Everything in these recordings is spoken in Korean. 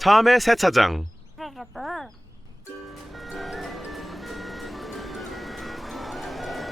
탐의 세차장.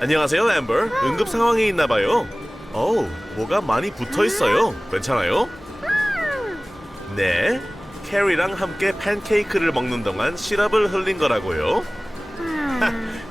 안녕하세요 엠버. 응급 상황이 있나 봐요. 어우 뭐가 많이 붙어 있어요. 괜찮아요? 네. 캐리랑 함께 팬케이크를 먹는 동안 시럽을 흘린 거라고요.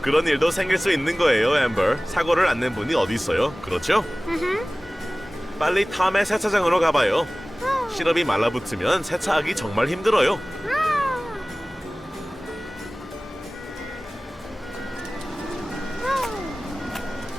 그런 일도 생길 수 있는 거예요 엠버. 사고를 안 낸 분이 어디 있어요? 그렇죠? 빨리 탐의 세차장으로 가봐요 시럽이 말라붙으면 세차하기 정말 힘들어요.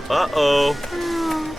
어어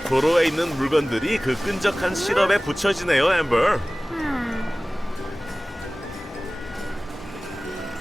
도로에 있는 물건들이 그 끈적한 시럽에 붙여지네요 엠버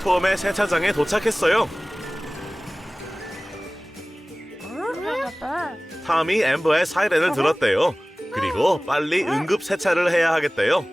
톰의 세차장에 도착했어요. 탐이 엠버의 사이렌을 들었대요 그리고 빨리 응급 세차를 해야 하겠대요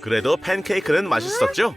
그래도 팬케이크는 맛있었죠?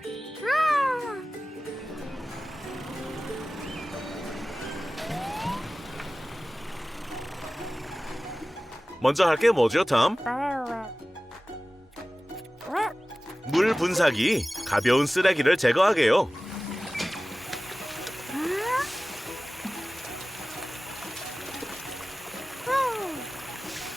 먼저 할 게 뭐죠, 탐? 물 분사기, 가벼운 쓰레기를 제거하게요.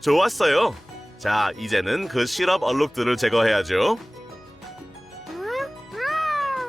좋았어요. 자, 이제는 그 시럽 얼룩들을 제거해야죠.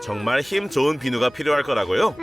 정말 힘 좋은 비누가 필요할 거라고요?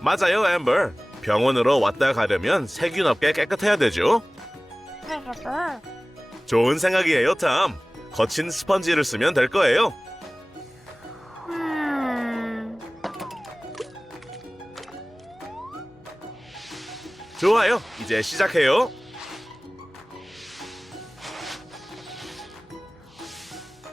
맞아요, 엠버. 병원으로 왔다 가려면 세균 없게 깨끗해야 되죠. 좋은 생각이에요, 탐. 거친 스펀지를 쓰면 될 거예요. 좋아요. 이제 시작해요.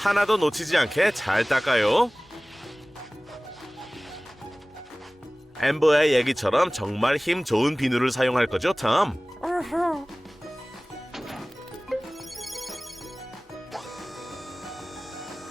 하나도 놓치지 않게 잘 닦아요. 엠버의 얘기처럼 정말 힘 좋은 비누를 사용할 거죠, 탐?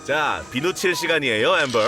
자, 비누 칠 시간이에요, 엠버.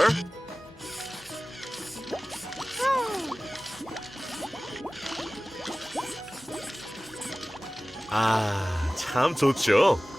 아, 참 좋죠.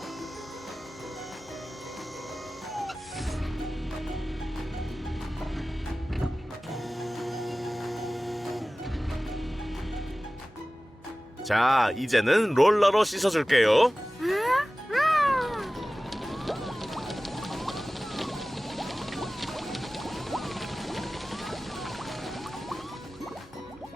자, 이제는 롤러로 씻어줄게요.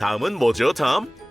다음은 뭐죠, 탐?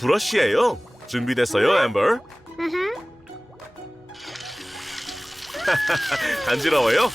브러쉬예요. 준비됐어요, 엠버? 간지러워요?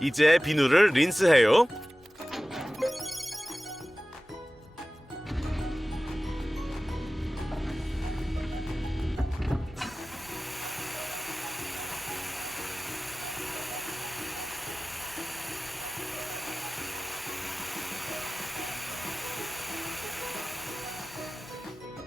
이제 비누를 린스해요.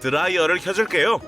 드라이어를 켜줄게요.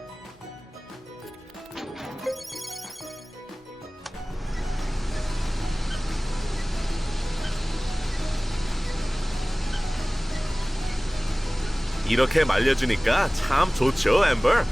이렇게 말려주니까 참 좋죠, 엠버?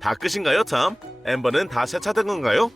다 끝인가요, 탐? 엠버는 다 세차된 건가요?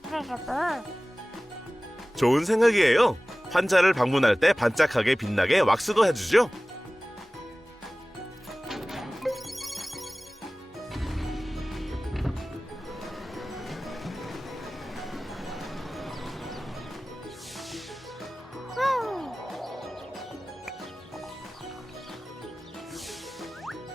좋은 생각이에요. 환자를 방문할 때 반짝하게 빛나게 왁스도 해주죠.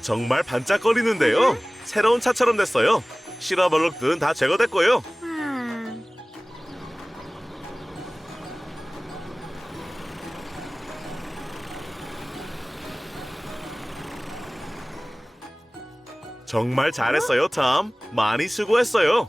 정말 반짝거리는데요. 새로운 차처럼 됐어요. 시럽 얼룩들은 다 제거됐고요. 정말 잘했어요, 톰. 많이 수고했어요.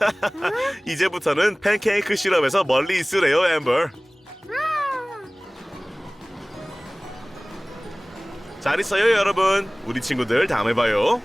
이제부터는 팬케이크 시럽에서 멀리 있으래요, 엠버. 잘 있어요, 여러분. 우리 친구들 다음에 봐요.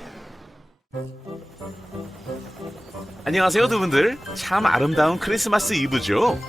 안녕하세요, 두 분들. 참 아름다운 크리스마스 이브죠.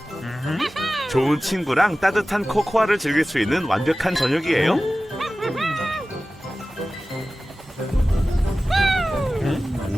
좋은 친구랑 따뜻한 코코아를 즐길 수 있는 완벽한 저녁이에요.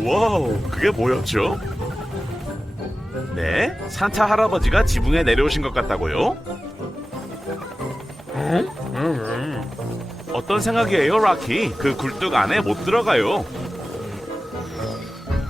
와우, 그게 뭐였죠? 네, 산타 할아버지가 지붕에 내려오신 것 같다고요? 어떤 생각이에요, 라키? 그 굴뚝 안에 못 들어가요.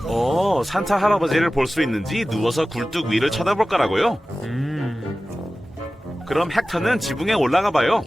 어, 산타 할아버지를 볼 수 있는지 누워서 굴뚝 위를 쳐다볼 거라고요? 그럼 헥터는 지붕에 올라가 봐요.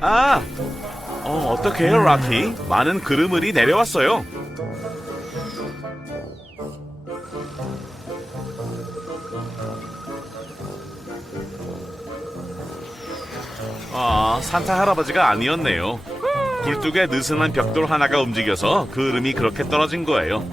아, 어, 어떡해요, 라키? 많은 그르물이 내려왔어요. 산타 할아버지가 아니었네요. 굴뚝에 느슨한 벽돌 하나가 움직여서 그름이 그렇게 떨어진 거예요.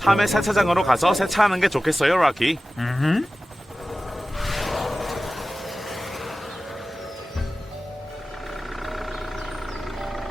다음에 세차장으로 가서 세차하는 게 좋겠어요, 라키.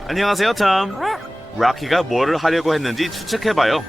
안녕하세요, 톰. 라키가 뭐를 하려고 했는지 추측해봐요.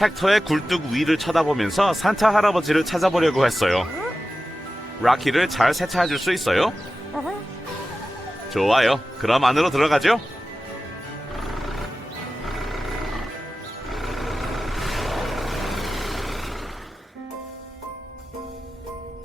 헥터의 굴뚝 위를 쳐다보면서 산타 할아버지를 찾아보려고 했어요. 라키를 잘 세차해줄 수 있어요? 좋아요. 그럼 안으로 들어가죠.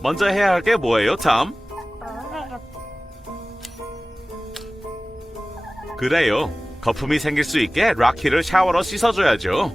먼저 해야 할 게 뭐예요, 탐? 그래요. 거품이 생길 수 있게 라키를 샤워로 씻어줘야죠.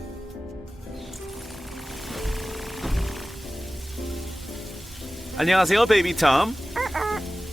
안녕하세요, 베이비 탐.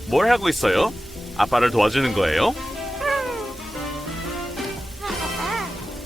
뭘 하고 있어요? 아빠를 도와주는 거예요?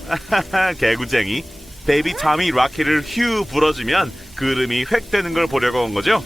개구쟁이. 베이비 탐이 라키를 휴 불어주면 그름이 획 되는 걸 보려고 온 거죠?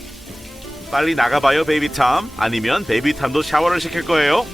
빨리 나가봐요, 베이비 탐. 아니면 베이비 탐도 샤워를 시킬 거예요.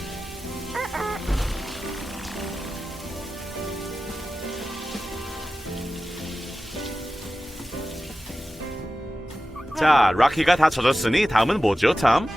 자, 라키가 다 젖었으니 다음은 뭐죠, 탐?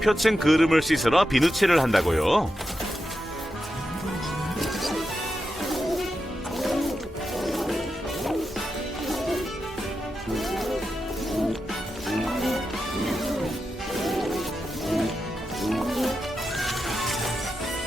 표층 그름을 씻으러 비누칠을 한다고요.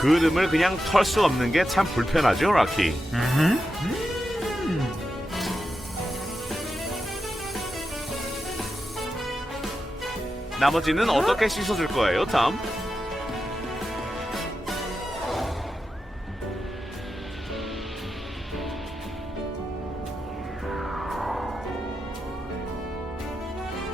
그름을 그냥 털 수 없는 게 참 불편하죠, 라키. 나머지는 어떻게 씻어줄 거예요, 탐?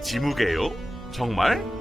지무개요? 정말?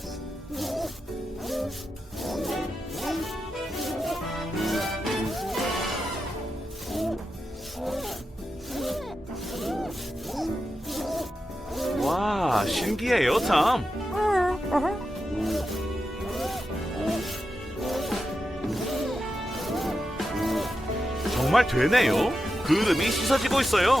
정말 되네요. 그름이 씻어지고 있어요.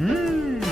음.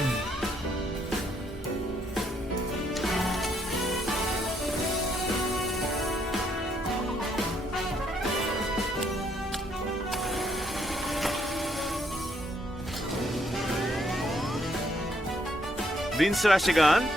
린스라 시간 음.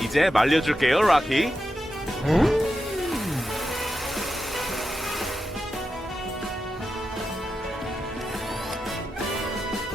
이제 말려줄게요, 락키.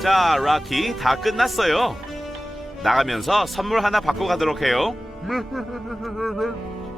자, 라키 다 끝났어요. 나가면서 선물 하나 받고 가도록 해요.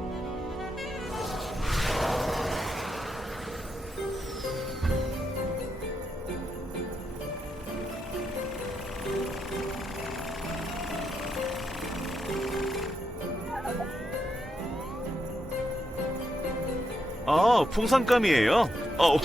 어, 풍선껌이에요. 어,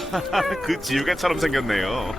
그 지우개처럼 생겼네요.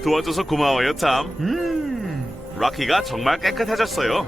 도와줘서 고마워요, 참. 락키가 정말 깨끗해졌어요.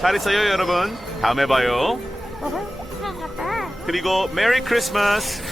잘 있어요, 여러분. 다음에 봐요. 그리고 메리 크리스마스.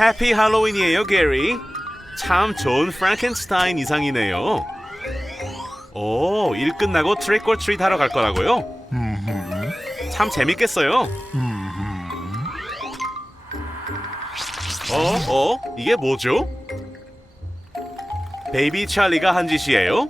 해피 할로윈이에요, 게리. 참 좋은 프랑켄스타인 이상이네요. 오, 일 끝나고 트릭 올 트릿 하러 갈 거라고요? 참 재밌겠어요. 어, 어, 이게 뭐죠? 베이비 찰리가 한 짓이에요?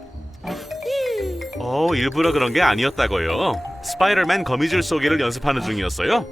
어, 일부러 그런 게 아니었다고요. 스파이더맨 거미줄 쏘기를 연습하는 중이었어요.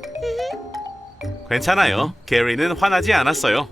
괜찮아요. 게리는 화나지 않았어요.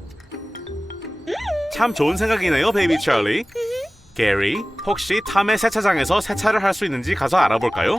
참 좋은 생각이네요, 베이비 찰리. 게리, 혹시 탐의 세차장에서 세차를 할 수 있는지 가서 알아볼까요?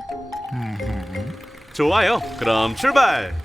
좋아요. 그럼 출발.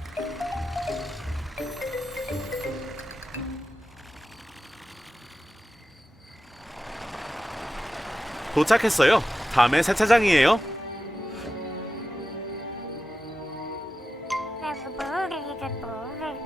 도착했어요. 탐의 세차장이에요.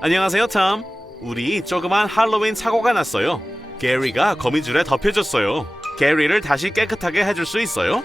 안녕하세요, 탐. 우리 조그만 할로윈 사고가 났어요. 게리가 거미줄에 덮여졌어요. 게리를 다시 깨끗하게 해줄 수 있어요?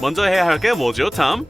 먼저 해야 할 게 뭐죠, 탐?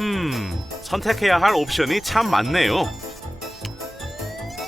음, 선택해야 할 옵션이 참 많네요.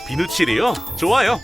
비누칠이요? 좋아요.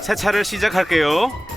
세차를 시작할게요.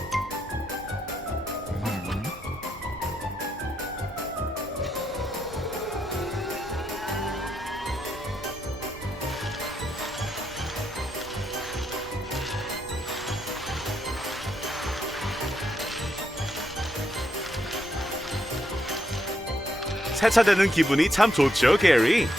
세차되는 기분이 참 좋죠, 게리.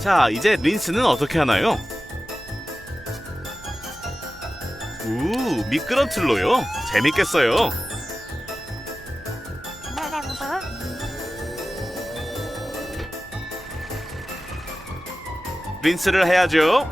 자, 이제 린스는 어떻게 하나요? 우, 미끄럼틀로요? 재밌겠어요. 린스를 해야죠.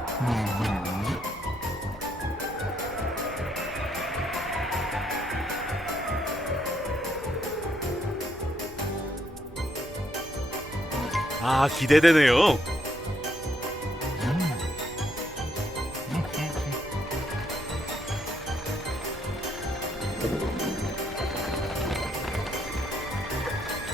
아, 기대되네요.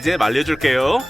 이제 말려줄게요.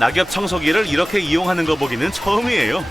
낙엽 청소기를 이렇게 이용하는 거 보기는 처음이에요.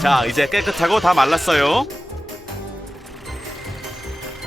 자, 이제 깨끗하고 다 말랐어요.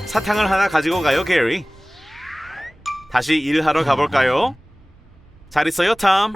사탕을 하나 가지고 가요, 게리. 다시 일하러 가볼까요? 잘 있어요, 탐.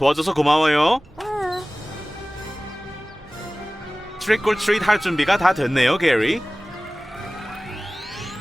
도와줘서 고마워요. 트릭 올 트릿 할 준비가 다 됐네요, 게리.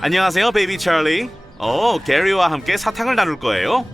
안녕하세요, 베이비 찰리. 어, 게리와 함께 사탕을 나눌 거예요.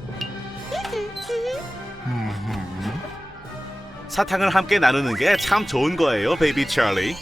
사탕을 함께 나누는 게 참 좋은 거예요, 베이비 찰리.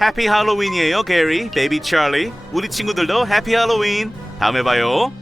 해피 할로윈이에요, 게리, 베이비 찰리. 우리 친구들도 해피 할로윈. 다음에 봐요.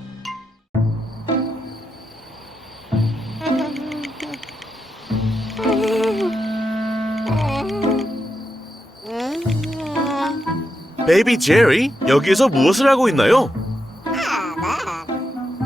베이비 제리, 여기에서 무엇을 하고 있나요?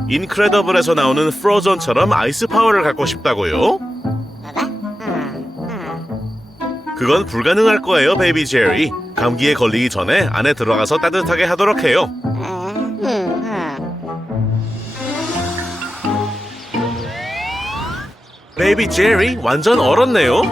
인크레더블에서 나오는 프로전처럼 아이스 파워를 갖고 싶다고요? 그건 불가능할 거예요, 베이비 제리. 감기에 걸리기 전에 안에 들어가서 따뜻하게 하도록 해요. 베이비 제리 완전 얼었네요.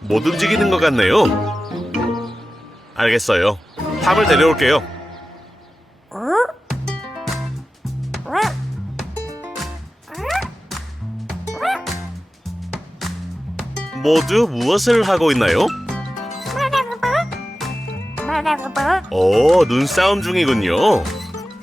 못 움직이는 것 같네요. 알겠어요. 탐을 데려올게요. 모두 무엇을 하고 있나요? 오, 눈싸움 중이군요.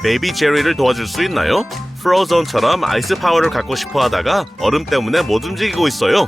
베이비 제리를 도와줄 수 있나요? 프로전처럼 아이스 파워를 갖고 싶어 하다가 얼음 때문에 못 움직이고 있어요.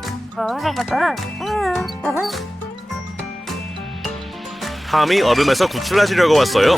탐이 얼음에서 구출하시려고 왔어요.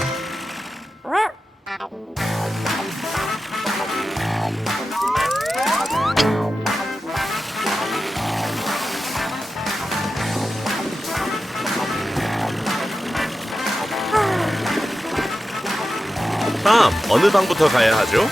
탐, 어느 방부터 가야 하죠?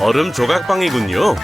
얼음 조각방이군요.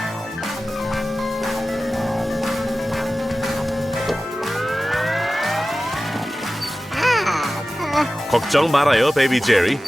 걱정 말아요, 베이비 제리.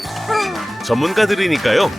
전문가들이니까요.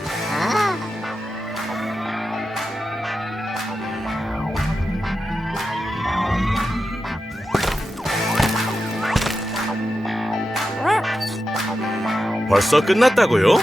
벌써 끝났다고요?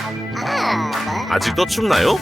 아직도 춥나요?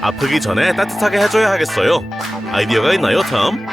아프기 전에 따뜻하게 해줘야 하겠어요. 아이디어가 있나요, 톰?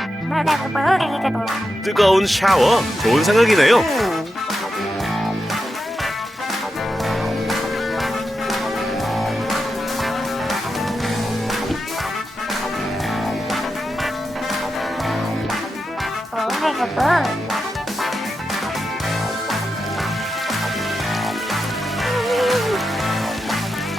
뜨거운 샤워, 좋은 생각이네요.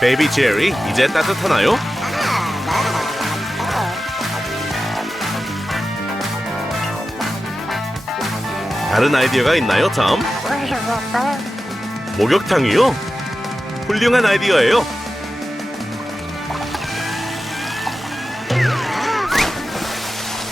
베이비 제리, 이제 따뜻하나요? 다른 아이디어가 있나요, 톰? 목욕탕이요? 훌륭한 아이디어예요.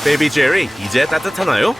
베이비 제리, 이제 따뜻하나요?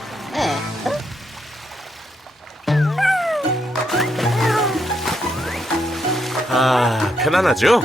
아, 편안하죠?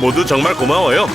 모두 정말 고마워요.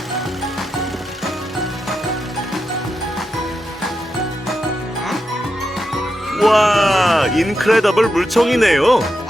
와, 인크레더블 물총이네요.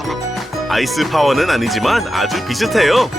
아이스 파워는 아니지만 아주 비슷해요.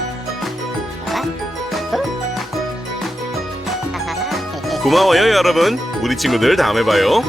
고마워요, 여러분. 우리 친구들 다음에 봐요.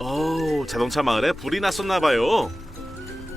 오, 자동차 마을에 불이 났었나 봐요.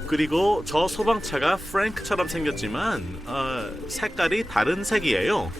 그리고 저 소방차가 프랭크처럼 생겼지만 어, 색깔이 다른 색이에요.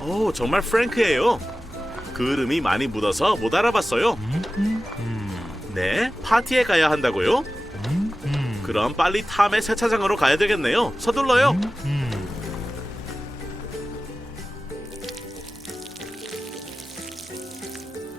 오, 정말 프랭크예요. 그름이 많이 묻어서 못 알아봤어요. 네, 파티에 가야 한다고요? 그럼 빨리 탐의 세차장으로 가야 되겠네요. 서둘러요.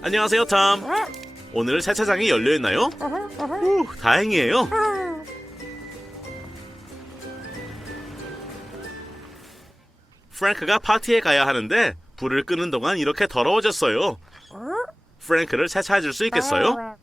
안녕하세요, 탐. 오늘 세차장이 열려 있나요? 후, 다행이에요. 프랭크가 파티에 가야 하는데 불을 끄는 동안 이렇게 더러워졌어요. 프랭크를 세차해 줄 수 있겠어요?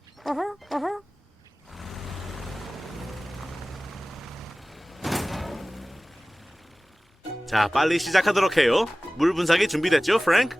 자, 빨리 시작하도록 해요. 물 분사기 준비됐죠, 프랭크?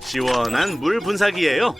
시원한 물 분사기예요.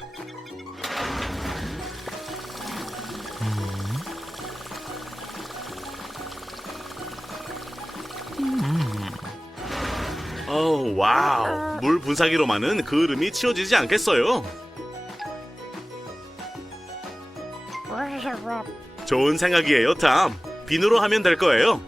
어, 와우. 물 분사기로만은 그름이 치워지지 않겠어요. 좋은 생각이에요, 탐. 비누로 하면 될 거예요.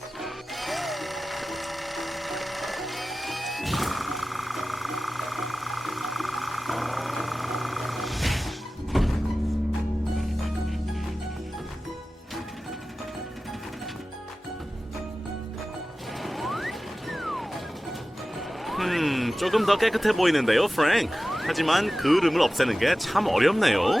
음, 조금 더 깨끗해 보이는데요, 프랭크. 하지만 그름을 없애는 게 참 어렵네요.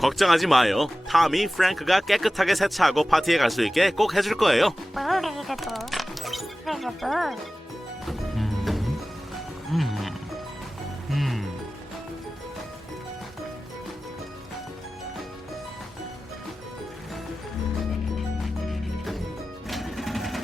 걱정하지 마요. 탐이 프랭크가 깨끗하게 세차하고 파티에 갈 수 있게 꼭 해줄 거예요.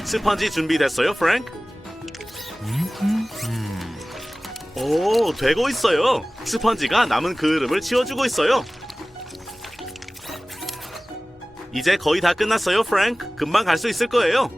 스펀지 준비됐어요, 프랭크? 오, 되고 있어요. 스펀지가 남은 그름을 치워주고 있어요. 이제 거의 다 끝났어요, 프랭크. 금방 갈 수 있을 거예요.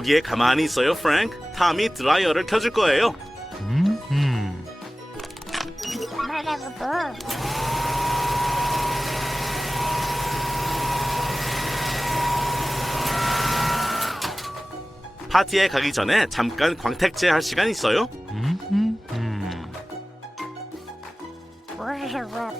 거기에 가만히 있어요, 프랭크. 탐이 드라이어를 켜줄 거예요. 파티에 가기 전에 잠깐 광택제 할 시간 있어요? 프랭크,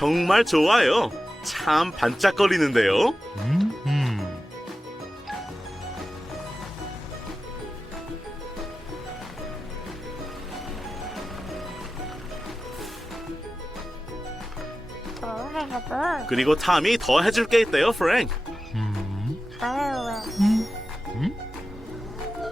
정말 좋아요. 참 반짝거리는데요. 그리고 탐이 더 해줄 게 있대요, 프랭크.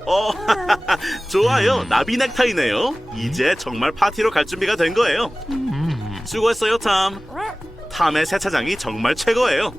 어, 좋아요. 나비 넥타이네요. 이제 정말 파티로 갈 준비가 된 거예요. 수고했어요, 탐. 탐의 세차장이 정말 최고예요.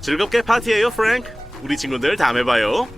즐겁게 파티해요, 프랭크. 우리 친구들 다음에 봐요.